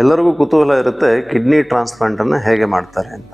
ಎಲ್ಲರಿಗೂ ಕುತೂಹಲ ಇರುತ್ತೆ ಕಿಡ್ನಿ ಟ್ರಾನ್ಸ್ಪ್ಲಾಂಟನ್ನು ಹೇಗೆ ಮಾಡ್ತಾರೆ ಅಂತ.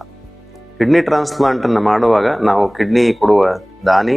ಕಿಡ್ನಿ ಟ್ರಾನ್ಸ್ಪ್ಲಾಂಟನ್ನು ಮಾಡುವಾಗ ನಾವು ಕಿಡ್ನಿ ಕೊಡುವ ದಾನಿ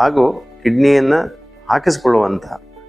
ಹಾಗೂ ಕಿಡ್ನಿಯನ್ನು ಹಾಕಿಸಿಕೊಳ್ಳುವಂಥ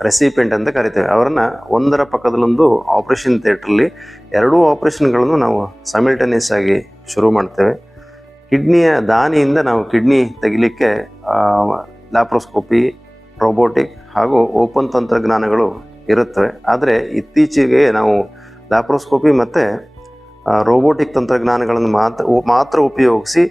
ರೆಸಿಪೆಂಟ್ ಅಂತ ಕರಿತೇವೆ. ಅವರನ್ನ ಒಂದರ ಪಕ್ಕದಲ್ಲೊಂದು ಆಪರೇಷನ್ ಥಿಯೇಟ್ರಲ್ಲಿ ಎರಡೂ ಆಪರೇಷನ್ಗಳನ್ನು ನಾವು ಸೈಮಿಲ್ಟೇನಿಯಸ್ ಆಗಿ ಶುರು ಮಾಡ್ತೇವೆ. ಕಿಡ್ನಿಯ ದಾನಿಯಿಂದ ನಾವು ಕಿಡ್ನಿ ತೆಗಿಲಿಕ್ಕೆ ಲ್ಯಾಪ್ರೋಸ್ಕೋಪಿ ರೋಬೋಟಿಕ್ ಹಾಗೂ ಓಪನ್ ತಂತ್ರಜ್ಞಾನಗಳು ಇರುತ್ತವೆ. ಆದರೆ ಇತ್ತೀಚೆಗೆ ನಾವು ಲ್ಯಾಪ್ರೋಸ್ಕೋಪಿ ಮತ್ತು ರೋಬೋಟಿಕ್ ತಂತ್ರಜ್ಞಾನಗಳನ್ನು ಮಾತ್ರ ಮಾತ್ರ ಉಪಯೋಗಿಸಿ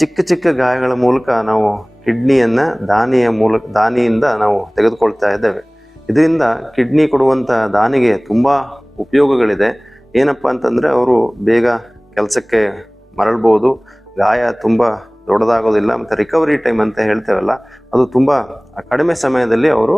ಚಿಕ್ಕ ಚಿಕ್ಕ ಗಾಯಗಳ ಮೂಲಕ ನಾವು ಕಿಡ್ನಿಯನ್ನು ದಾನಿಯ ಮೂಲಕ, ದಾನಿಯಿಂದ ನಾವು ತೆಗೆದುಕೊಳ್ತಾ ಇದ್ದೇವೆ. ಇದರಿಂದ ಕಿಡ್ನಿ ಕೊಡುವಂಥ ದಾನಿಗೆ ತುಂಬ ಉಪಯೋಗಗಳಿದೆ. ಏನಪ್ಪ ಅಂತಂದರೆ, ಅವರು ಬೇಗ ಕೆಲಸಕ್ಕೆ ಮರಳ್ಬೋದು, ಗಾಯ ತುಂಬ ದೊಡ್ಡದಾಗೋದಿಲ್ಲ, ಮತ್ತು ರಿಕವರಿ ಟೈಮ್ ಅಂತ ಹೇಳ್ತೇವಲ್ಲ, ಅದು ತುಂಬ ಕಡಿಮೆ ಸಮಯದಲ್ಲಿ ಅವರು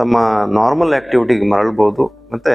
ತಮ್ಮ ನಾರ್ಮಲ್ ಆ್ಯಕ್ಟಿವಿಟಿಗೆ ಮರಳ್ಬೋದು, ಮತ್ತು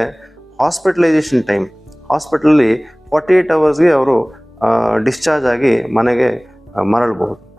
ಹಾಸ್ಪಿಟಲೈಸೇಷನ್ ಟೈಮ್ ಹಾಸ್ಪಿಟಲಲ್ಲಿ ಫಾರ್ಟಿ ಏಯ್ಟ್ ಅವರ್ಸ್ಗೆ ಅವರು ಡಿಸ್ಚಾರ್ಜ್ ಆಗಿ ಮನೆಗೆ ಮರಳಬಹುದು.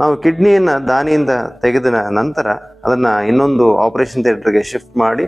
ನಾವು ಕಿಡ್ನಿಯನ್ನು ದಾನಿಯಿಂದ ತೆಗೆದ ನಂತರ ಅದನ್ನು ಇನ್ನೊಂದು ಆಪರೇಷನ್ ಥಿಯೇಟ್ರಿಗೆ ಶಿಫ್ಟ್ ಮಾಡಿ,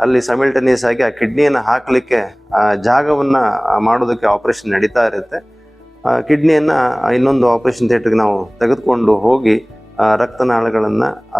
ಅಲ್ಲಿ ಸಮಿಲ್ಟೇನಿಯಸ್ ಆಗಿ ಆ ಕಿಡ್ನಿಯನ್ನು ಹಾಕಲಿಕ್ಕೆ, ಆ, ಜಾಗವನ್ನು ಮಾಡೋದಕ್ಕೆ ಆಪರೇಷನ್ ನಡೀತಾ ಇರುತ್ತೆ. ಕಿಡ್ನಿಯನ್ನು ಇನ್ನೊಂದು ಆಪರೇಷನ್ ಥಿಯೇಟ್ರಿಗೆ ನಾವು ತೆಗೆದುಕೊಂಡು ಹೋಗಿ ರಕ್ತನಾಳಗಳನ್ನು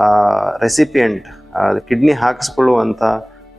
ರೆಸಿಪಿಯೆಂಟ್ ಕಿಡ್ನಿ ಹಾಕಿಸ್ಕೊಳ್ಳುವಂಥ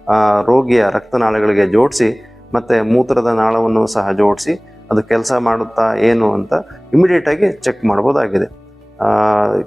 ಆ, ರೋಗಿಯ ರಕ್ತನಾಳಗಳಿಗೆ ಜೋಡಿಸಿ ಮತ್ತು ಮೂತ್ರದ ನಾಳವನ್ನು ಸಹ ಜೋಡಿಸಿ ಅದು ಕೆಲಸ ಮಾಡುತ್ತಾ ಏನು ಅಂತ ಇಮಿಡಿಯೇಟಾಗಿ ಚೆಕ್ ಮಾಡ್ಬೋದಾಗಿದೆ.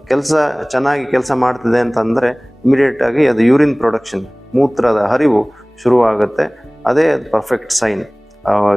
ಕೆಲಸ ಚೆನ್ನಾಗಿ ಕೆಲಸ ಮಾಡ್ತಿದೆ ಅಂತಂದರೆ ಇಮಿಡಿಯೇಟಾಗಿ ಅದು ಯೂರಿನ್ ಪ್ರೊಡಕ್ಷನ್ ಮೂತ್ರದ ಹರಿವು ಶುರುವಾಗುತ್ತೆ. ಅದೇ ಪರ್ಫೆಕ್ಟ್ ಸೈನ್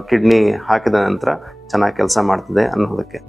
ಕಿಡ್ನಿ ಹಾಕಿದ ನಂತರ ಚೆನ್ನಾಗಿ ಕೆಲಸ ಮಾಡ್ತಿದೆ ಅನ್ನೋದಕ್ಕೆ.